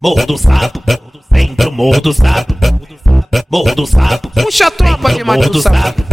Morro do Sapo, vem pro Morro do Sapo. Morro do Sapo. Puxa a tropa de Morro do Sapo.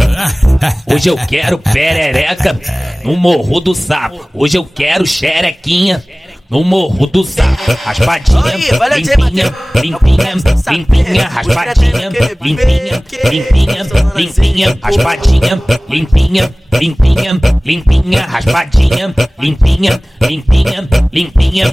Hoje eu quero perereca no Morro do Sapo. Hoje eu quero xerequinha. No morro do sapo, raspadinha, Oi, valeu, limpinha, limpinha, limpinha, raspadinha, limpinha, limpinha, limpinha, raspadinha, limpinha, limpinha, limpinha, raspadinha, limpinha, limpinha, limpinha.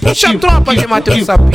Puxa a tropa de Matheus Sapo.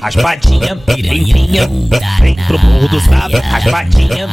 Raspadinha, limpinha, vem pro morro do sapo, raspadinha,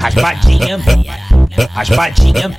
raspadinha, raspadinha,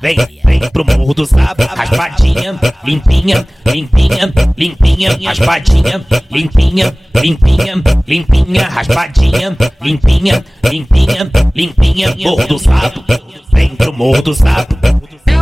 vem, vem pro morro do sapo, raspadinha, limpinha, limpinha, limpinha, raspadinha, limpinha, limpinha, limpinha, raspadinha, limpinha, limpinha, limpinha, morro do sapo, vem pro morro do sapo.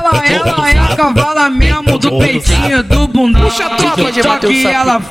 Ela, ela é a cavala mesmo do peitinho do bundão. Puxa a tropa de Só Matheus que ela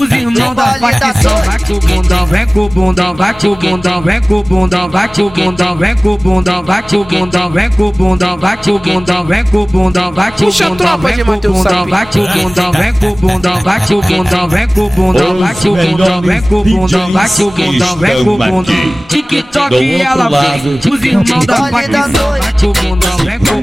os irmãos da facção. Vai com o bundão, vem com o bundão, vai com o bundão, vem com o bundão, vai com o bundão, vem com o bundão, vai com o bundão, vem com o bundão, vai com o bundão, vem com o bundão, vai com o bundão, vem com o bundão, vai com o bundão, vem com o bundão, vai com o bundão, vem com o bundão, vai com o bundão, vem com o bundão, vai com o bundão, vem com o bundão. TikTok ela vem, os irmãos da facção. Vai com o bundão, vem com o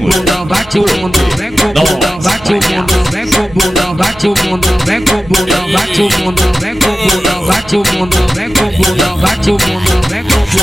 bundão, vai com o bundão, vem com o bundão, com o bundão, vem com o bundão, com o bundão, vem com o bundão, com o bundão, vem com o bundão, com o bundão, vem com o bundão, com o bundão,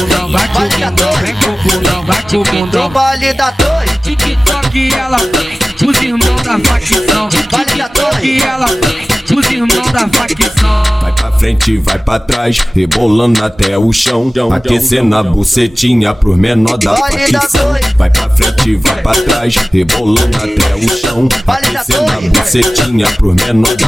bundão, com o bundão, vem com o bundão, com o bundão. baile da torre, TikTok ela vem, os irmãos da facção. TikTok ela vem, os irmãos da facção. Vai pra frente, vai pra trás, rebolando até o chão. Aquecendo a bucetinha pros menor da facção. Vai pra frente, vai pra trás, rebolando até o chão. Aquecendo a bucetinha pros menor da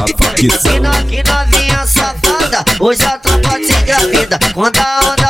facção. que novinha safada, hoje a tropa te engravida. Quando a onda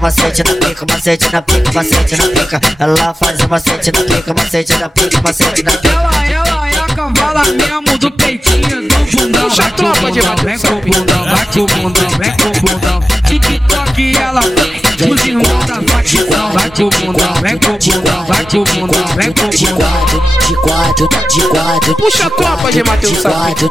macete na pica, macete na pica, macete na pica. Ela faz um macete na pica, macete na pica, macete na pica. Ela, ela é a cavala mesmo do peitinho do bundão. Puxa a tropa de bundão, vem com o bundão, vai com o bundão, vem com o bundão. TikTok ela vem, os irmãos da facção. Vai com o bundão, vem com o bundão, vai com o bundão, vem com o bundão. quatro, de quatro, de quatro. Puxa a tropa de Matheus de quatro,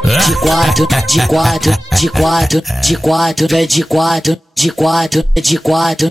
de quatro, de quatro, de quatro, de quatro, é de quatro, de quatro, de quatro,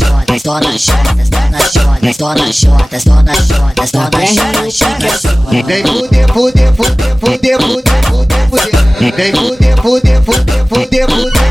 chotas, na chotas, na chotas, na chotas, na chotas, na chotas. Vem fuder, fuder, fuder, fuder, fuder, fuder, fuder. Vem fuder, fuder, fuder, fuder, fuder, fuder,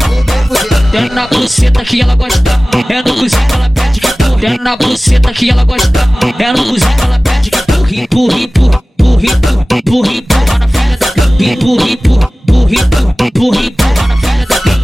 fuder. É na buceta que ela gosta, é no cozinho que ela pede que empurra. É na buceta que ela gosta, é no cozinho que ela pede que empurra. Empurra, empurra, empurra, empurra, empurra, empurra na filha da empurra, empurra, empurra, empurra, empurra na filha da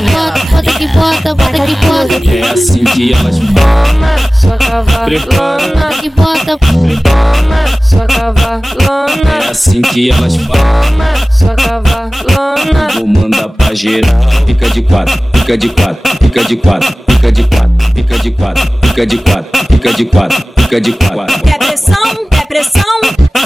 bota, bota que bota, bota que bota. É assim que elas Toma, sua cavalona. Bota que bota, toma, sua cavalona. É assim que elas Toma, sua cavalona. Vou mandar pra geral. Fica de quatro, fica de quatro, fica de quatro, fica de quatro, fica de quatro, fica de quatro, fica de quatro, fica de quatro. Quer pressão? Quer pressão?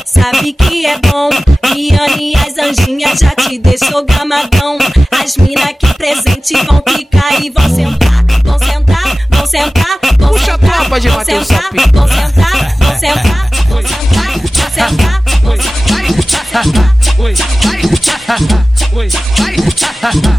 Sabe que é bom. Iane e as anjinhas já te deixou gamadão. Sentar. tropa de vão Matheus sentar, Sapinho. vão sentar, vão sentar, vão sentar, vão sentar, vão sentar.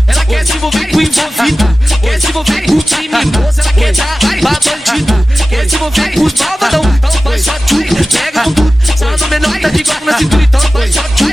Ela quer se envolver com envolvido, quer se envolver com criminoso, ela quer dar pra bandido, quer se envolver com os malvadão, então vai só tu, pega com tudo, só no menor tá de igual na cintura, então vai só tu,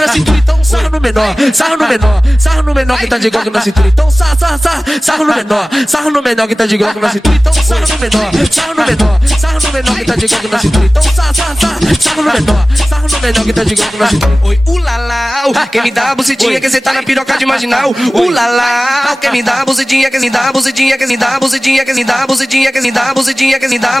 na cintura, então sarra no menor, sarra no menor, sarra no menor que tá de glock na cintura, então sarra, sarra, sarra, sarra no menor, sarra no menor que tá de glock na cintura, então sarra no menor, sarra no menor, sarra no menor que tá de glock na cintura, então sarra, sarra, sarra, sarra no menor, sarra no menor que tá de glock na cintura. Oi, ulala, quem me dá a bucetinha que cê tá na piroca de marginal, ulala, quem me dá a bucetinha que me dá a bucetinha que me dá a bucetinha que me dá a bucetinha que me dá a bucetinha que me dá a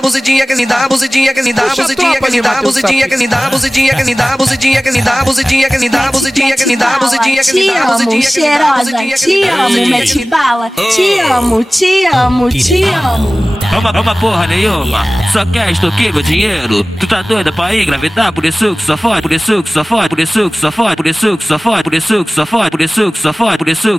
bucetinha que me dá a bucetinha que me dá a bucetinha que me dá a bucetinha que me dá a bucetinha que me dá a que me dá a que me dá a que me dá a bucetinha que me dá a bucetinha Te amo, cheirosa, te amo, mete bala. Te amo, te amo, te amo. Calma, calma porra nenhuma. Só quer extorquir meu dinheiro. Tu tá doida pra engravidar? Por isso que só fode, por isso que só fode, por isso que só fode, por isso que só fode, por isso que só fode, por isso que só fode, por isso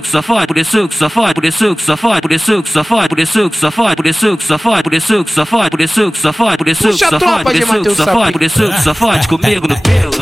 que só fode, por isso que só fode, por isso que só fode, por isso que só fode, por isso que só fode, por isso que só fode, por isso que só fode, por isso que só fode, por isso que só fode, por isso que Matheus só fode, por isso que só fode comigo no pelo.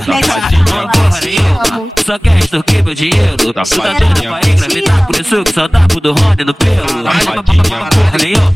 Calma porra nenhuma. Só quer extorquir meu dinheiro. Tu tá doida pra engravidar? Por isso que só dá pro do Rony no pelo. Calma porra nenhuma.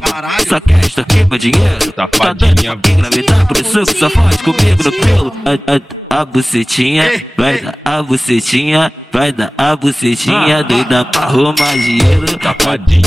Só quer extorquir meu dinheiro. Tá doida pra engravidar? Por isso que só fode comigo no pelo. A, bucetinha, vai dar a bucetinha, vai dar a bucetinha, doida pra arrumar dinheiro.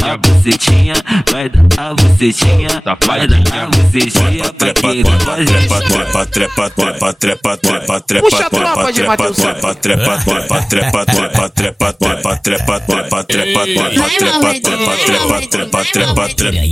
A bucetinha, vai dar a bucetinha, vai dar a bucetinha pra querer fazer. trepa, trepa, trepa, trepa, trepa, trepa, Puxa a tropa de Matheus trepa, trepa, trepa, trepa, trepa, trepa, trepa, trepa, trepa, trepa, trepa, trepa, trepa, trepa, trepa, trepa, trepa,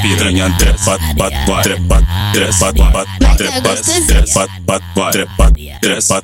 piranha, trepa, trepa, trepa, trepa, trepa, trepa, trepa, trepa, trepa,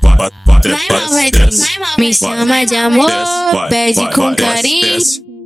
Me chama de amor, pede com carinho.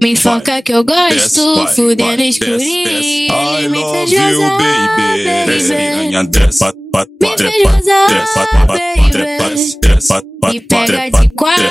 Me foca que eu gosto, fudendo escurinho. I Me love fez gozar, baby. Baby. Piranha, trepa, trepa, trepa, trepa, trepa, Me pega de quatro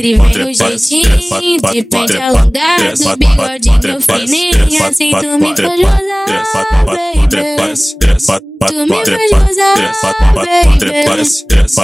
e vem no jeitinho De pente alongado, bigodinho fininho Assim tu me faz baby Tu me faz gozar, baby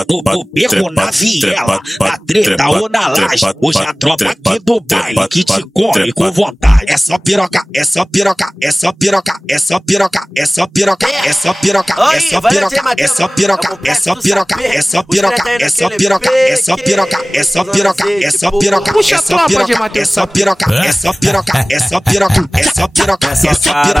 O, o beco na viela, na treta ou na laje. Hoje a tropa aqui do baile que te come com vontade. É só piroca, é só piroca, é só piroca, é só piroca, é só piroca, é só piroca, é só piroca, é só piroca, é só piroca, é só piroca, é só piroca, é só piroca, é só piroca, é só piroca, é só piroca, é só piroca, é só piroca, é só piroca, é só piroca, é só cara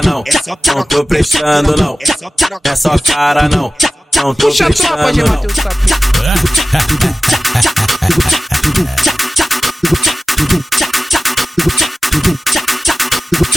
piroca, não, é só não piroca, tô prestando não, é só piroca, é só cara não, não tô Puxa a tropa de prestando não. Matheus Sapinho.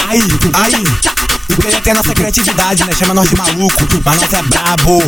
Aí, aí, o que tem a nossa criatividade, né? Chama nós de maluco, mas nós é brabo.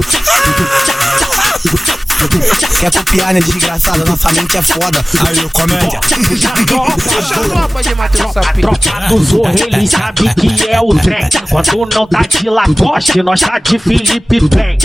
Quer copiar, né, desgraçado? Nossa mente é foda. Aí, comédia. Puxa a tropa de Matheus A tropa dos orelhos sabe que é o trem. Quando não tá de Lacoste, nós tá de Felipe Bem.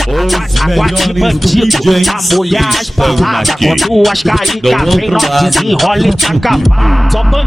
Água de bandido, pra molhar as palavras. Quando as caicas vem, nós desenrola e taca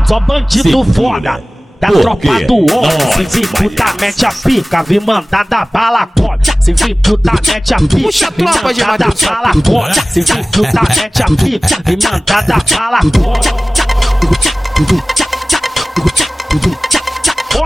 só bandido foda. Da tropa do homem, se vir puta, mete a pica, vem mandar da bala come. Se vir puta, mete a pica, Puxa vem tropa de mandar da Matheus. bala come. Se vir puta, mete a pica, vem mandar da bala come.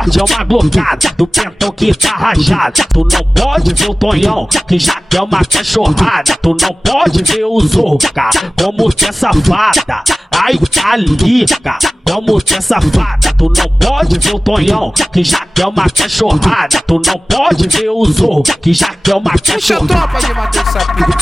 Forte é uma glocada do pentão que tá rajada. Tu não pode ver o Tonhão, que já quer uma cachorrada. Tu não pode ver o Zorca, como que é safada. Ai, tá liga, como que é safada. Tu não pode ver o Tonhão, que já quer uma cachorrada. Tu não pode ver o Zorca, que já quer uma Puxa a cachorrada. tropa de Matheus Sapinho.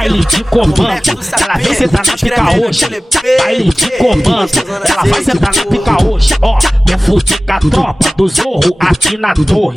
Baile de comando, ela vem sentar na pica roxa. Baile de comando, ela vai sentar na pica roxa. Ó, quer fuder com a tropa do Zorro aqui na torre.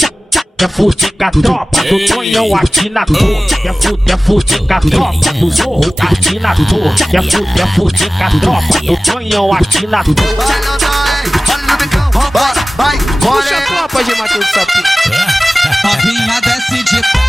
Quer fuder com a tropa do Tonhão aqui na torre. Quer fuder com a tropa do Zorro aqui na torre. Quer fuder com a tropa do Tonhão aqui na torre. Puxa a tropa de Matheus Sapinho. Novinha desce de quatro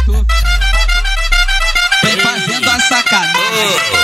Brasil!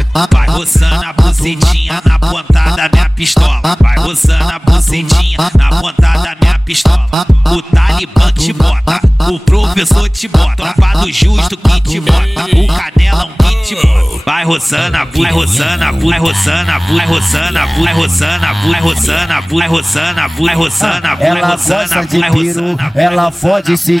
Vai roçando a bucetinha na ponta da minha pistola. Vai roçando a bucetinha na ponta da minha pistola. O Talibã te bota, o professor te bota. Tropa do justo que te bota, o canelão que te bota. Vai roçando a vai roçando a vai roçando a vai roçando a vai roçando a vai roçando a vai roçando a vai roçando a vai Ela roçando a gosta bu, de vai roçando ela fode e se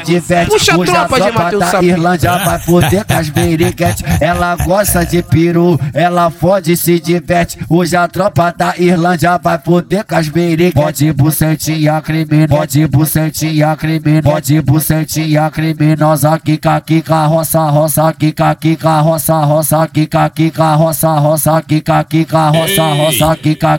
diverte. Puxa a Hoje tropa de Matheus da Sapinho. Irlândia vai foder com as beiriquetes. Ela gosta de piru, ela fode e se diverte. Hoje a tropa da Irlândia vai foder com as beiriquetes. Pode bucetinha criminosa, pode bucetinha criminosa, pode bucetinha criminosa. Kika, kika, roça, roça, kika, kika, roça, roça, kika, kika, roça, roça, kika, kika, roça, roça, kika,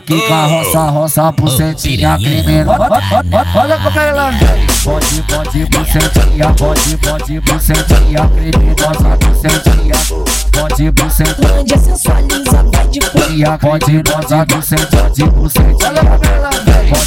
kika, roça, roça, bucetinha criminosa. Olha como ela vem. Pode, pode, bucetinha, pode, pode, bucetinha criminosa, bucetinha pode você, grande, sensualiza, vai de fria. Pode nota do cem, pode bucetar.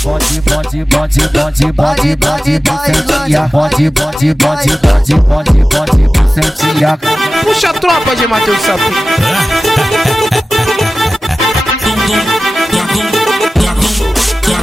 Pode, pode, pode, pode, pode, pode, bucetinha. Pode, pode, pode, pode, pode, pode, bucetinha. Puxa a tropa de Matheus Sapim.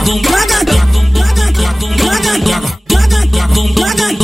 Joga, joga, joga,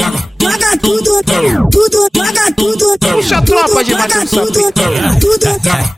joga, tudo Puxa a tropa de Matheus tudo, tudo, tudo,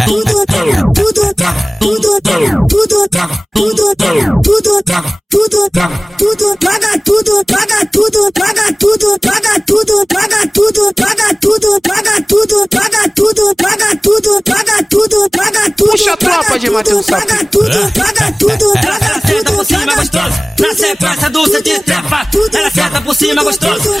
tudo, tudo, tudo, tudo, tudo, tudo, tudo, tudo, joga tudo, joga tudo, joga tudo, joga tudo, joga tudo, joga tudo, joga tudo, joga tudo, joga tudo, joga tudo, joga tudo. Puxa a tropa de Matheus Sapinho. tudo, joga tudo, senta tudo, por cima joga gostosa, na sequência do cê de trepa. Ela senta por cima gostosa,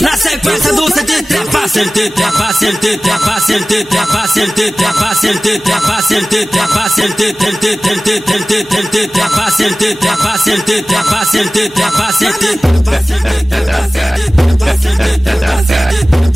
na sequência do cê de trepa. Sente trepa, sente trepa, sente trepa, sente trepa, sente trepa, sente trepa, sente tente tente tente tente trepa, sente trepa, sente trepa, sente trepa, sente trepa, sente trepa, sente trepa, sente trepa, sente trepa, sente trepa, sente trepa, sente trepa, sente trepa, sente trepa, sente trepa, sente trepa, sente trepa, sente trepa, sente trepa,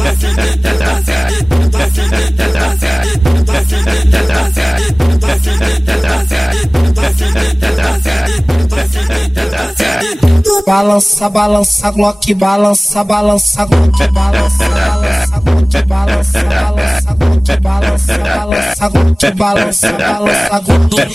Balança, balança, Glock, balança, balança, Glock, balança, balança, Glock, balança, balança, Glock, balança, balança, Glock, balança, balança, Glock.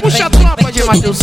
Puxa a tropa de Matheus.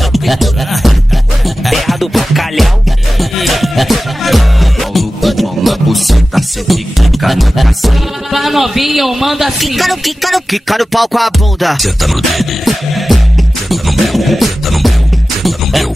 Terra do bacalhau. Na buceta, cê fica na caceta. Pra novinha eu mando assim. Quica no, quica no, quica no pau com a bunda. Senta no dele, senta no meu, senta no meu, senta no meu.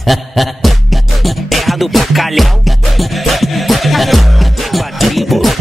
Terra do bacalhau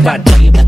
batida.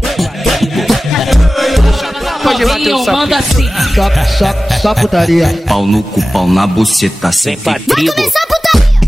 Pode. Manda assim. Só, só, só putaria. Pau no cu, pau na buceta, sem patrigo.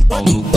Pau no cu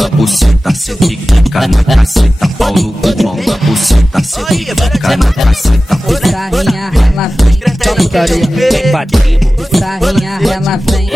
na buceta, cê fica na caceta. Pau no pau na buceta, cê fica na caceta. Sarrinha, ela vem. Vem tribo. sarrinha, ela vem,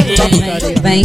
vem, vem.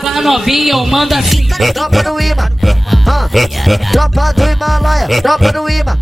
Pra novinha eu mando assim. Tropa do imã, tropa do Himalaia, tropa do imã,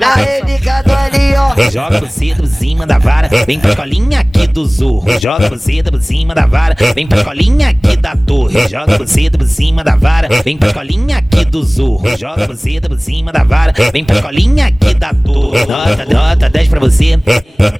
na relíquia do L.O. Joga você por cima da vara, vem pra escolinha aqui do zorro. Joga você por cima da vara, vem pra escolinha aqui da torre. Joga você por cima da vara, vem pra escolinha aqui do zorro. Joga você por cima da vara, vem pra escolinha aqui da torre. Nota, nota 10 pra você,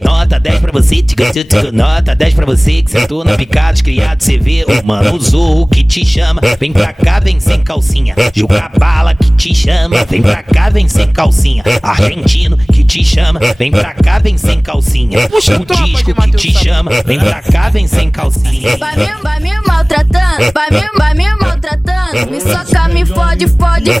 nota 10 pra você, tica, tica, tica, nota 10 pra você que sentou na picada, criado, você vê o mano zorro que te chama. Vem pra cá, vem sem calcinha. Juca bala que te chama, vem pra cá, vem sem calcinha. Argentino que te chama, vem pra cá, vem sem calcinha. Puxa O disco que te chama, vem pra cá, vem sem calcinha. Vai me, vai me maltratando, vai me, vai me maltratando. Me soca, me fode, fode,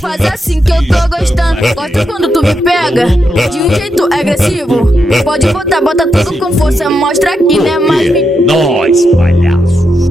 faz assim que eu tô gostando. Gosto quando tu me pega de um jeito agressivo. Pode botar, bota tudo com força, mostra que não é mais me. Nós, palhaços.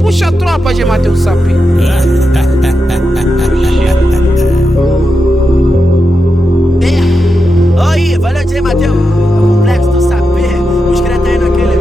Puxa a tropa de Matheus Sapinho. Oi, valeu, DJ Matheus. O complexo do saber. Os cretas aí naquele pique.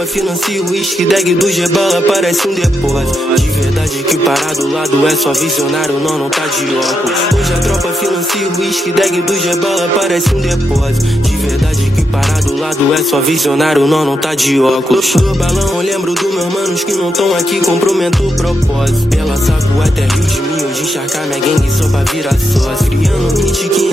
Hoje a tropa financia o uísque, do Gebala parece um depósito. De verdade que parar do lado é só visionário, não, não tá de óculos. Hoje a tropa financia o uísque, dag do Gebala parece um depósito. De verdade que parar do lado é só visionário, não, não tá de óculos. No balão, lembro dos meus manos que não tão aqui, comprometo o propósito. Ela saco até rio de mim, hoje encharcar minha gangue só pra virar sócio. Criando mente que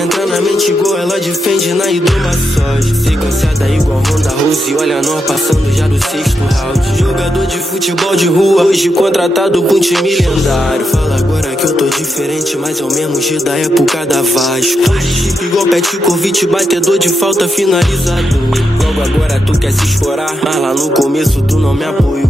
entra na mente igual ela defende na hidromassagem. Sequenciada igual Honda Rose, olha nós passando já do sexto round. Jogador de futebol de rua, hoje contratado com time lendário. Fala agora que eu tô diferente, mas é o mesmo G da época da Vasco. Chip igual Petkovic, batedor de falta, finalizador. Logo agora tu quer se escorar, mas lá no começo tu não me apoiou.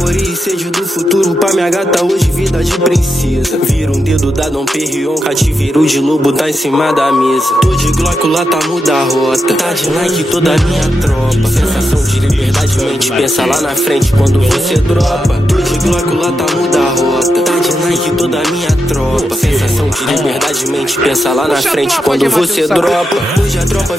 Euforia e sede do futuro pra minha gata hoje vida de princesa. Vira um dedo da Dom Perrion, cativeiro de lobo tá em cima da mesa. Tô de Glock, lá tá muda a rota. Tá de Nike toda a minha tropa. Sensação de liberdade, mente pensa lá na frente quando você dropa. Tô de Glock, lá tá muda a rota. Tá de Nike toda a minha tropa. Sensação de liberdade, mente pensa lá na frente quando você dropa. Hoje a tropa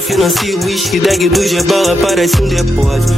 financia o uísque, dag do Gebala parece um depósito.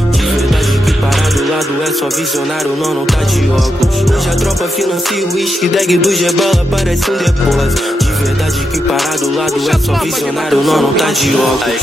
Parar do lado é só visionário, não, não tá de óculos. Hoje a tropa financia o uísque, dag do Gebala parece um depósito. De verdade que parar do lado é só visionário, não, não tá de óculos.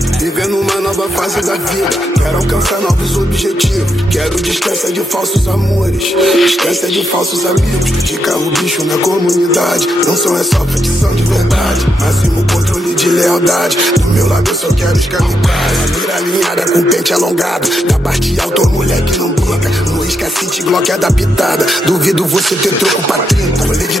Vivendo uma nova fase da vida, quero alcançar novos objetivos. Quero distância de falsos amores, distância de falsos amigos. De carro bicho na comunidade, não são é só ficção de verdade. Máximo controle de lealdade, do meu lado eu só quero os kamikazes. Mira alinhada com pente alongado, da parte alta o moleque não brinca. No escassite, Glock é da pitada. Duvido você ter troco pra 30. Rolê de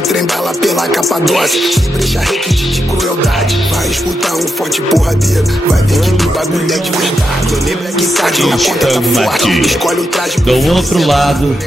trem bala pela capadócia, se brecha requinte de crueldade. Vai escutar um forte porradeiro, vai ver que do bagulho é de verdade. Eu lembro que card na conta tá forte. Escolhe um traje Do outro lado.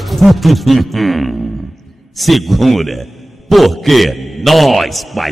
Segura. Porque nós, palhaços.